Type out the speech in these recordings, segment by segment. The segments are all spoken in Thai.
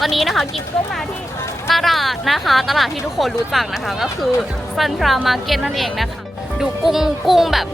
ตอนนี้นะคะกิ๊บก็มาที่ตลาดนะคะ ตลาดที่ทุกคนรู้จักนะคะ ก็คือซันทรามาร์เก็ตนั่นเองนะคะ ดูกุ้งกุ้งแบบ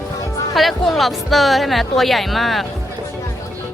เขาเรียกกุ้ง lobster ใช่ไหมตัวใหญ่มาก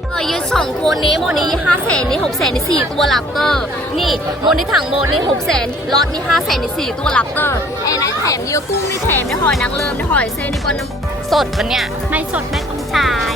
เออยืดสองตัวนี้โมนี้ห้าแสนนี่หกแสนนี่สี่ตัวลับเตอร์ นี่โมนี่ถังโมนี่หกแสนล็อตนี่ห้าแสนนี่สี่ตัวลับเตอร์แอนนั้นแถมเยอะกุ้งนี่แถมนี่หอยนางเลิมนี่หอยเซนี่บนน้สดปะเนี่ยำไม่สดไม่ต้องชาย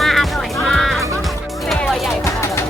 มาอร่อยมากตัวใหญ่ขนาดนั้น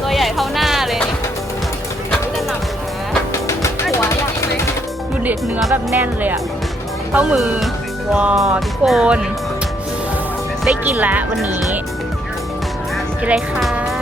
ตัวใหญ่เท่าหน้าเลยนี่จะหนักนะหัวใหญ่ไหมดูเด็ดเนื้อแบบแน่นเลยอะเท่ามือว้าทุกคน ได้กินแล้ววันนี้กินอะไรคะ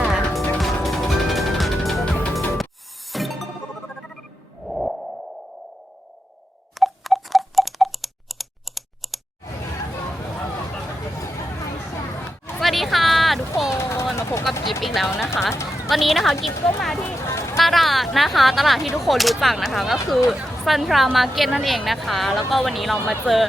นนี้นะคะกิฟก็มาที่ตลาดนะคะ ตลาดที่ทุกคนรู้จักนะคะ ก็คือซันทรามาร์เก็ตนั่นเองนะคะ แล้วก็วันนี้เรามาเจอ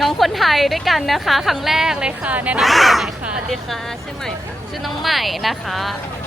น้องคนไทยด้วยกันนะคะ ครั้งแรกเลยค่ะแนะนำตัวหน่อยค่ะสวัสดีค่ะชื่อใหม่ค่ะชื่อน้องใหม่นะคะ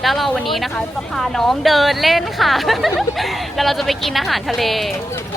แล้วเราวันนี้นะคะจะพาน้องเดินเล่นค่ะ แล้วเราจะไปกินอาหารทะเล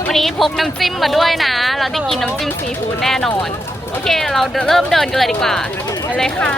วันนี้พกน้ำจิ้มมาด้วยนะ เราได้กินน้ำจิ้มซีฟู้ดแน่นอน โอเค เราเริ่มเดินกันเลยดีกว่าไปเลยค่ะ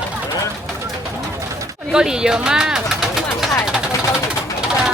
คน เกาหลีเยอะมากเหมือนขายจากคนเกาหลีใช่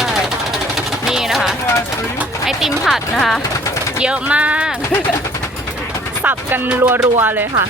นี่นะคะ ไอติมผัดนะคะ เยอะมาก สับกันรัวๆเลยค่ะ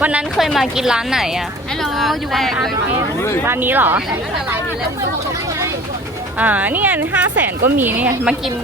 วันนั้นเคยมากินร้านไหนอะฮัลโหลอยู่วันอาทิตย์ร้านนี้เหรอ อ่า นี่ไงห้าแสนก็มีเนี่ยมากิน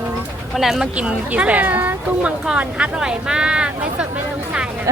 วันนั้นมากินกี่ฮัลแสโหลนกุ้งมังกรอร่อยมาก ไม่สดไม่ต้องชายนะ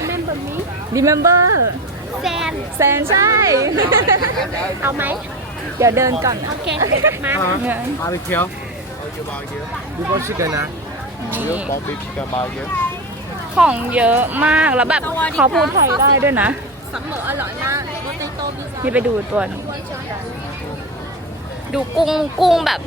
Remember me Remember แซนแสนใช่ เอาไหม เดี๋ยวเดินก่อนโอเคเดี๋ยวกลับมา barbecue before chicken นะนี่ barbecue chicken barbecue ของเยอะมากแล้วแบบเขาพูดไทยได้ด้วยนะสัมเหมออร่อยมากโรตีโตบิซานี่ไปดูตัวนี้ดูกุ้งกุ้งแบบ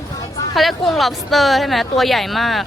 เขาเรียกกุ้ง lobster ใช่ไหมตัวใหญ่มาก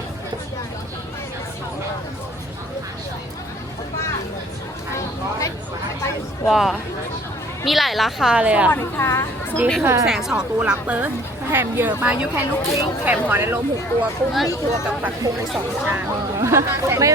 ว้ามีหลายราคาเลยสอะวัสดีค่ะสซุวัปสดีมีหค่ะกแสนสองตัวรับเปิดแถมเยอะมากยูแคนลูกกิ้งแถมหอยนางรมหกตัวกุ้งหนึ่งตัวกับผัดกุ้งในสองจานไม่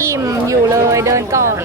อิ่มอยู่เลยเดินก่อน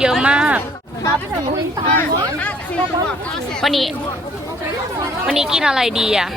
เยอะมาก วันนี้ วันนี้กินอะไรดีอะ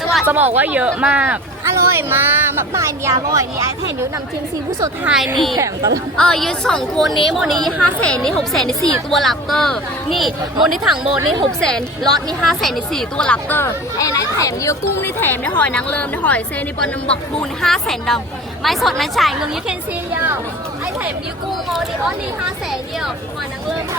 จะบอกว่าเยอะมาก อร่อยมากแบบบายเดียอร่อยดีไอแถมนิ้วน้ำจิ้มซีฟู้ดสดไทยนี่แถมตลอดเออยืดสองตัวนี้โมนี้ห้าแสนนี่หกแสนนี่สี่ตัวลับเตอร์ นี่โมนี่ถังโมนี่หกแสนล็อตนี่ห้าแสนนี่สี่ตัวลับเตอร์แอนนั้นแถมเยอะกุ้งนี่แถมนี่หอยนางเลิมนี่หอยเซนี่บนน้ำบักบูนี่ห้าแสนดำไม่สดไม่จ่ายเงินยูเคนซีเดียว ไอแถมเยอะกุ้งโมนี่อ๋อนี่ห้าแสนเดียวหอยนางเลิมห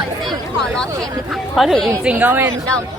อยเซนี่หอยล็อตแถมนี่ค่ะเพราะถือจริงๆก็ไม่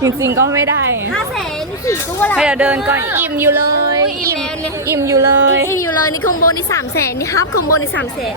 จริง ๆ ก็ไม่ได้ห้าแสนนี่สี่ตัวลับให้เราเดินก่อนอิ่มอยู่เลยโอ้ยอิ่มแล้วเนี่ยอิ่มอยู่เลยอิ่มอยู่เลยนี่คอมโบนี่สามแสนนี่ฮับคอมโบนี่สามแสน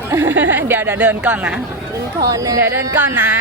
เดี๋ยวเดี๋ยวเดินก่อนนะเดินคอนนะเดี๋ยวเดินก่อนนะ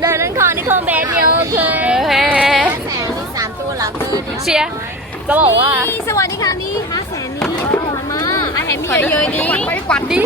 เดินนั่นคอนนี่คอมแบนเดียวโอเคโอเคแสนนี่สามตัวหลังเลยเชียร์จะบอกว่านี่สวัสดีค่ะนี่ห้าแสน มีเยอะๆนี่ไปฝันดิ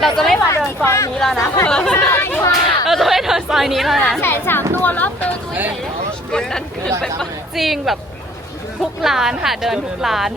เราจะไม่มาเดินซอยนี้แล้วนะ เราจะไม่เดินซอยนี้แล้วนะแสนสามตัวรอบตัวตัวใหญ่เลยกดดันเกินไปปะจริงแบบทุกร้านค่ะ เดินทุกร้าน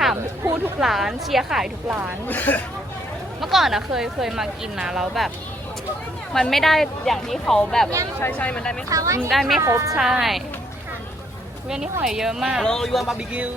ถามพูดทุกร้าน เชียร์ขายทุกร้าน เมื่อก่อนนะเคยเคยมากินนะแล้วแบบ มันไม่ได้อย่างที่เขาแบบใช่ใช่มันได้ไหมมันได้ไม่ครบใช่เวียนนี่หอยเยอะมาก hello you want barbecue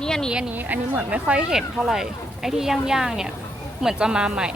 นี่อันนี้อันนี้อันนี้เหมือนไม่ค่อยเห็นเท่าไหร่ไอ้ที่ย่างๆเนี่ยเหมือนจะมาใหม่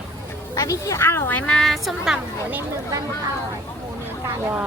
บาร์บีคิวอร่อยมากส้มตำหมูเน้นหนึ่งบ้านอร่อยหมูเนื้อกันว้า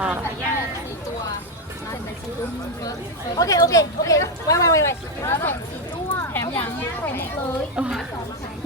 โอเค โอเค โอเคไว้ไว้ไว้ไว้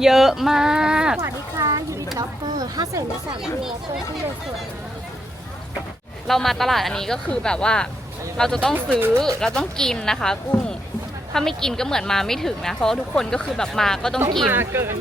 เยอะมาก สวัสดีค่ะยูริล็อปเปอร์ห้าแสนนี่สามตัวล็อปเปอร์ที่เลยสวยเรามาตลาดอันนี้ก็คือแบบว่า เราจะต้องซื้อเราต้องกินนะคะ กุ้ง ถ้าไม่กินก็เหมือนมาไม่ถึงนะ เพราะว่าทุกคนก็คือแบบมาก็ต้องกิน มาเกิน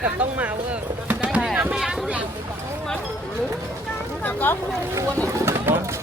แบบต้องมาเวอร์ใช่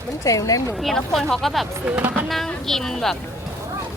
มันเจ๋งได้หนูนี่แล้วคนเขาก็แบบซื้อแล้วก็นั่งกินแบบ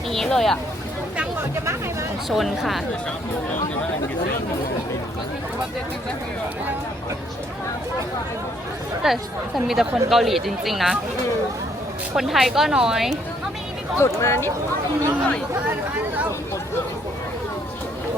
อย่างนี้เลยอะจังหวะชนค่ะ แต่แต่มีแต่คนเกาหลีจริง ๆ นะ คนไทยก็น้อย หลุดมานิด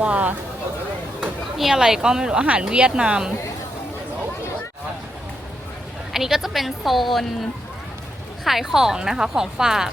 ว้านี่อะไรก็ไม่รู้อาหารเวียดนาม อันนี้ก็จะเป็นโซนขายของนะคะของฝาก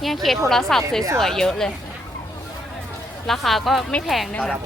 เนี่ยเคสโทรศัพท์สวยๆเยอะเลย ราคาก็ไม่แพงด้วยนะ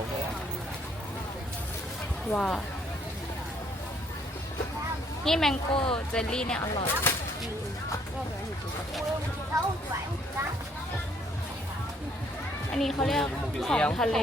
ว้านี่แมงโก้เจลลี่เนี่ยอร่อย อันนี้เขาเรียกของทะเล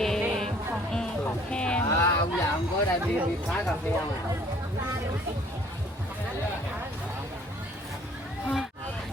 ของเอืมของแห้ง À, ông già ông có đây bị bị phá cà phê không ạ?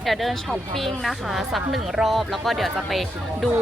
เดี๋ยวเดินช้อปปิ้งนะคะ สักหนึ่งรอบแล้วก็เดี๋ยวจะไปดู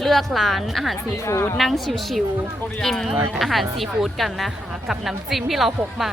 เลือกร้านอาหารซีฟู้ดนั่งชิวๆกินอาหารซีฟู้ดกันนะคะ กับน้ำจิ้มที่เราพกมา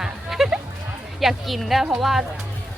อยากกินด้วยเพราะว่า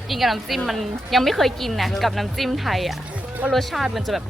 กินกับน้ำจิ้มมันยังไม่เคยกินนะกับน้ำจิ้มไทยอะว่ารสชาติมันจะแบบ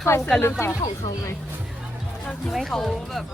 เข้ากันหรือเปล่าของเขาไงไม่เขาแบบ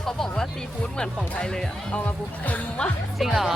เขาบอกว่าซีฟู้ดเหมือนของไทยเลยอะเอามาปุ๊บเค็มมากจริงเหรอ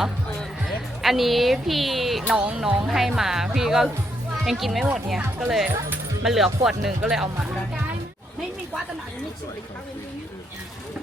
อันนี้พี่น้องน้องให้มา พี่ก็ยังกินไม่หมดเนี่ยก็เลยมันเหลือขวดหนึ่งก็เลยเอามา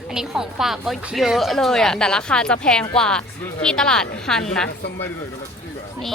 อันนี้ของฝากก็เยอะเลยอะแต่ราคาจะแพงกว่าที่ตลาดฮันนะ นี่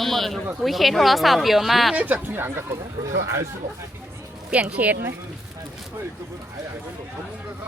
วิเคสโทรศัพท์เยอะมาก 의 짝퉁이 안 갔거든. 그걸 알 수가 없어. เปลี่ยนเคสไหม 그분 아예 알고 전문가가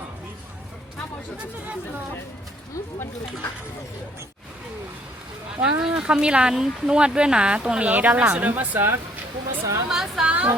ว้าเขามีร้านนวดด้วยนะ ตรงนี้ด้านหลัง massage. Pour massage. โอ้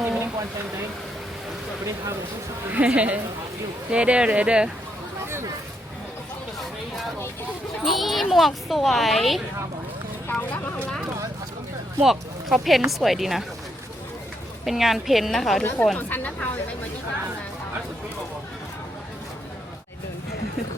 เดอเดอเดอเดอนี่หมวกสวย หมวกเขาเพ้นท์สวยดีนะ เป็นงานเพ้นท์นะคะ ทุกคน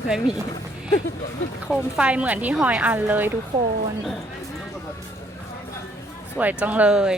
ไม่มี โคมไฟเหมือนที่หอยอันเลยทุกคน สวยจังเลย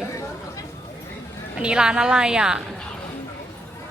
อันนี้ร้านอะไรอะ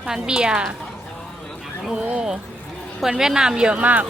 ร้านเบียร์โอ้คนเวียดนามเยอะมาก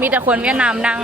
มีแต่คนเวียดนามนั่ง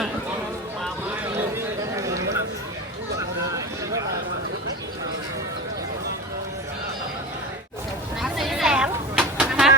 ฮะ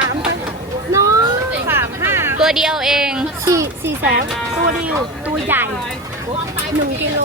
น้อง สามห้า ตัวเดียวเอง สี่สี่แสนตัวเดียวตัวใหญ่หนึ่งกิโล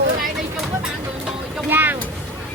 ย่าง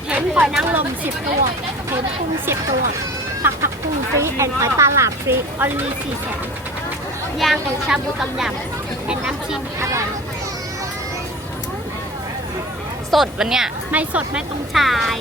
เห็นหอยนางรมสิบตัวเห็นกุ้งสิบตัว ผักผักกุ้งฟรีแอนหอยตลาดฟรีออนลีสี่แสนย่างแอนชาบูต้มยำแอนน้ำจิ้มอร่อยสดวันเนี้ยไม่สดไม่ต้องชาย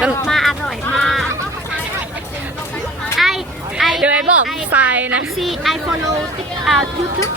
สดมาอร่อยมาก ไอไอเดี๋ยวไปบอกทรายนะซีไอ follow อ่า YouTube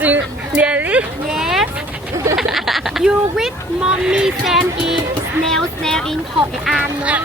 จริงเรียลลี่ yes you with mommy Sam in snail snail in หอยอันเนาะ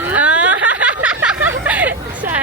ใช่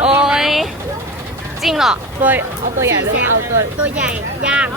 โอ้ย จริงเหรอตัวเอาตัวใหญ่หรือเอาตัวตัวใหญ่ย่าง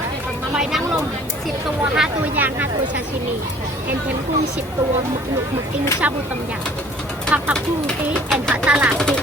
หอยนางรมสิบตัวห้าตัวย่างห้าตัวชาชินีเห็นเทมกุ้งสิบตัวหมึกหนุกหมึกอิงชาบูต้มยำ ผักผักกุ้งฟีแอนหอยตลาดฟี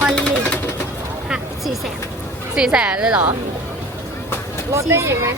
ออนลีค่ะสี่แสนสี่แสนเลยเหรอ ลดได้อีกไหม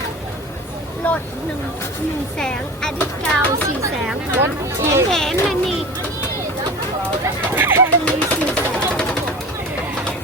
ลดหนึ่งหนึ่งแสนอดิเกาสี่แสนลดแถมแถมมันนี่ออนลีสี่แสน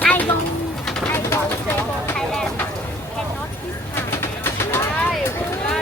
ไอบองไอบองไอบองไทยแลนด์ cannot discount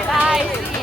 ได้สิ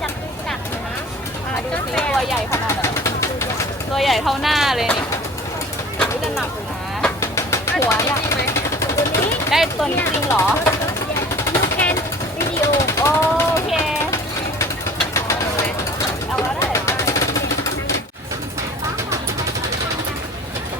จับดูจับนะมาดูสิตัวใหญ่ขนาดไหน ตัวใหญ่เท่าหน้าเลยนี่อุ๊ยแต่หนักอยู่นะ หัวเนี่ยตัวนี้ได้ตัวนี้จริงเหรอ you can video โอเค เอาแล้วได้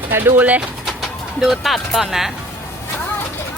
เดี๋ยวดูเลย ดูตัดก่อนนะ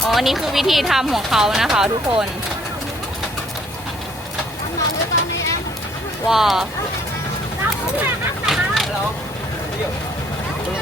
อ๋อ นี่คือวิธีทำของเขานะคะทุกคน ว้าว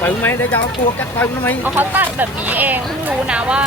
Tự mày để cho cua cắt thân nó mày. อ๋อเขาตัดแบบนี้เองเพิ่งรู้นะว่า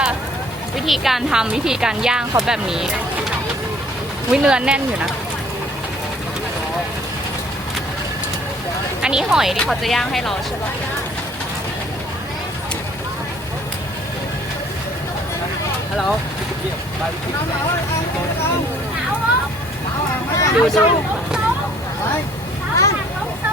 วิธีการทำวิธีการย่างเขาแบบนี้วิเนื้อแน่นอยู่นะ อันนี้หอยที่เขาจะย่างให้เราใช่ปะฮัลโหลดูดู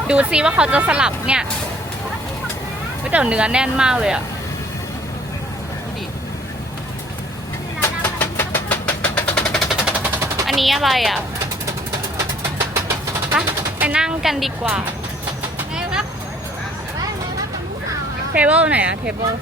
ดูซิว่าเขาจะสลับเนี่ย เฮ้ยแต่เนื้อแน่นมากเลยอะดูดิอันนี้อะไรอะไปไปนั่งกันดีกว่าเทเบิลไหนอะเทเบิล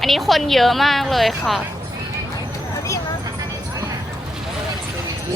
อันนี้คนเยอะมากเลยค่ะ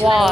ว้าว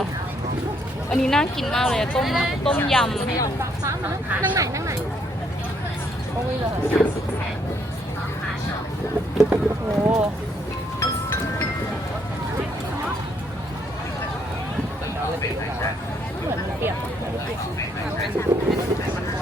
อันนี้น่ากินมากเลยต้มต้มยำนั่งไหนนั่งไหนโอ้ยเลยโอ้เหมือนเปียก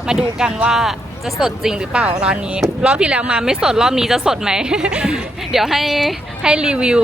มาดูกันว่าจะสดจริงหรือเปล่าร้านนี้ รอบที่แล้วมาไม่สดรอบนี้จะสดไหม เดี๋ยวให้ให้รีวิว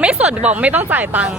ไม่สดบอกไม่ต้องจ่ายตังค์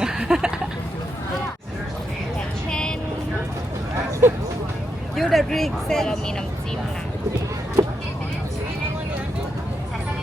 ยูเดริกเซนเรามีน้ำจิ้มนะ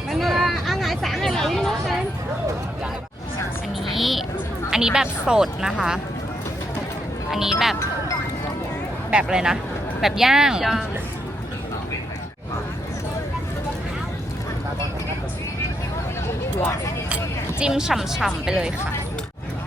มันว่าอ่างไงสามให้เราลูกนั้นอันนี้ อันนี้แบบสดนะคะ อันนี้แบบ แบบอะไรนะ แบบย่างว้าวจิ้มฉ่ำๆไปเลยค่ะ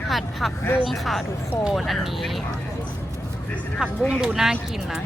ผัดผักบุ้งค่ะทุกคน อันนี้ ผักบุ้งดูน่ากินนะ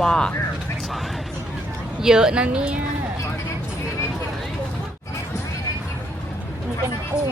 ว้า เยอะนะเนี่ยนี่เป็นกุ้ง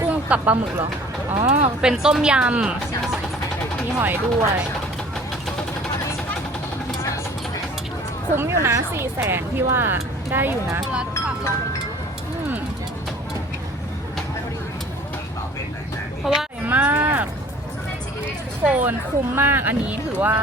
กุ้งกับปลาหมึกเหรอ อ๋อ เป็นต้มยำ มีหอยด้วย คุ้มอยู่นะสี่แสนพี่ว่าได้อยู่นะอืมเพราะว่าใหญ่มากทุกคนคุ้มมากอันนี้ถือว่า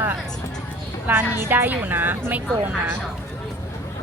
ร้านนี้ได้อยู่นะ ไม่โกงนะ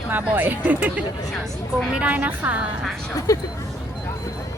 มาบ่อย โกงไม่ได้นะคะ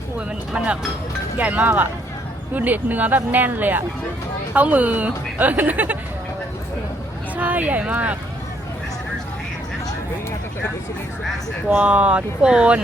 โอ้ยมันมันแบบใหญ่มากอะดูเด็ดเนื้อแบบแน่นเลยอะเท่ามือ เออ ใช่ใหญ่มาก ว้าทุกคน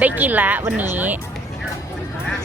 ได้กินแล้ววันนี้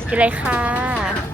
กินเลยค่ะ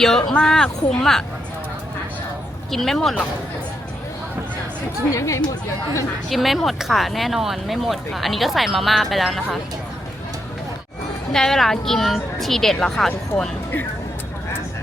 เยอะมากคุ้มอะ กินไม่หมดหรอก กินยังไงหมดเยอะกินไม่หมดค่ะ แน่นอนไม่หมดค่ะ อันนี้ก็ใส่มาม่าไปแล้วนะคะ ได้เวลากินทีเด็ดแล้วค่ะทุกคน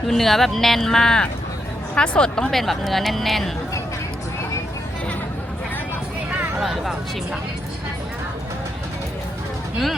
ดูเนื้อแบบแน่นมาก ถ้าสดต้องเป็นแบบเนื้อแน่นๆ อร่อยหรือเปล่าชิมค่ะอืม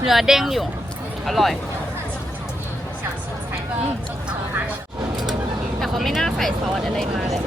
เนื้อเด้งอยู่ อร่อยอืมแต่เขาไม่น่าใส่ซอสอะไรมาเลย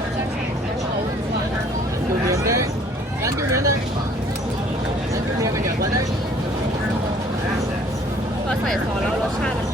พอใส่ซอสแล้วรสชาติมันเปลี่ยนกิน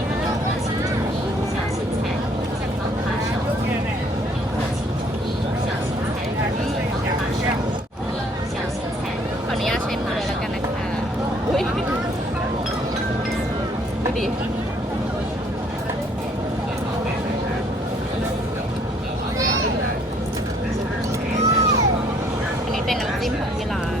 ที่ร้าน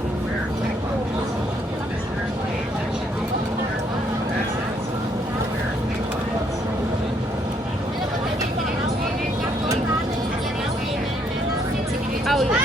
เอาอยู่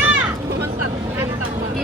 มันตัดเป็นตัดมากิ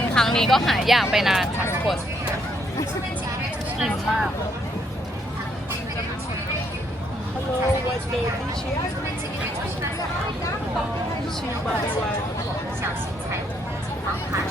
นครั้งนี้ก็หายอยากไปนานค่ะ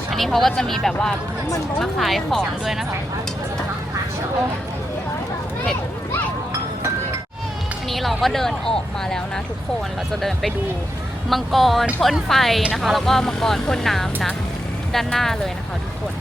อันนี้เขาก็จะมีแบบว่ามาขายของด้วยนะคะโอเผ็ดอันนี้เราก็เดินออกมาแล้วนะ ทุกคนเราจะเดินไปดูมังกรพ่นไฟนะคะ แล้วก็มังกรพ่นน้ำนะ ด้านหน้าเลยนะคะ ทุกคน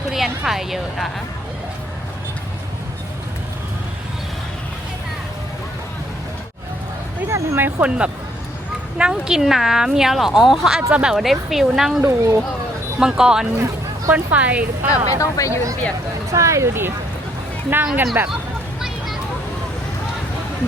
ทุเรียนขายเยอะนะ ฮ้ยแต่ทำไมคนแบบนั่งกินน้ำเนี้ยเหรออ๋อเขาอาจจะแบบว่าได้ฟิลนั่งดูมังกรพ่นไฟหรือเปล่าไม่ต้องไปยืนเปียกเลยใช่ดูดิ นั่งกันแบบ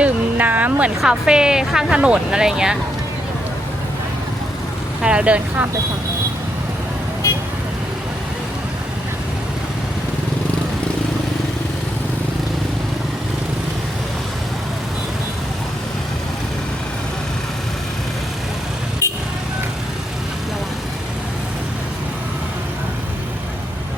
ดื่มน้ำเหมือนคาเฟ่ข้างถนนอะไรเงี้ยแต่เราเดินข้ามไปฝั่งนู้น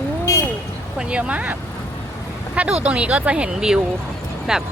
อู้คน เยอะมาก ถ้าดูตรงนี้ก็จะเห็นวิวแบบ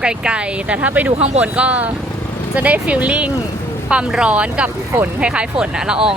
ไกลๆ แต่ถ้าไปดูข้างบนก็จะได้ฟิลลิ่งความร้อนกับฝนคล้ายๆฝนอะละออง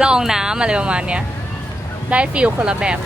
ละอองน้ำอะไรประมาณเนี้ย ได้ฟิลคนละแบบ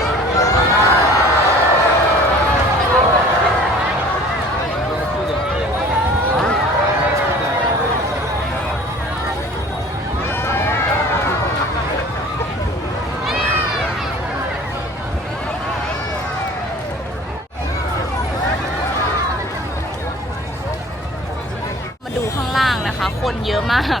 มาดูข้างล่างนะคะ คน เยอะมาก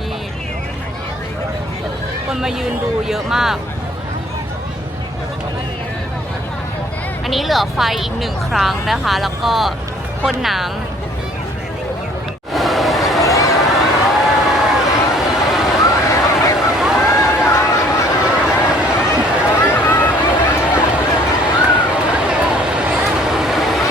นี่คนมายืนดูเยอะมาก อันนี้เหลือไฟอีกหนึ่งครั้งนะคะ แล้วก็พ่นน้ำ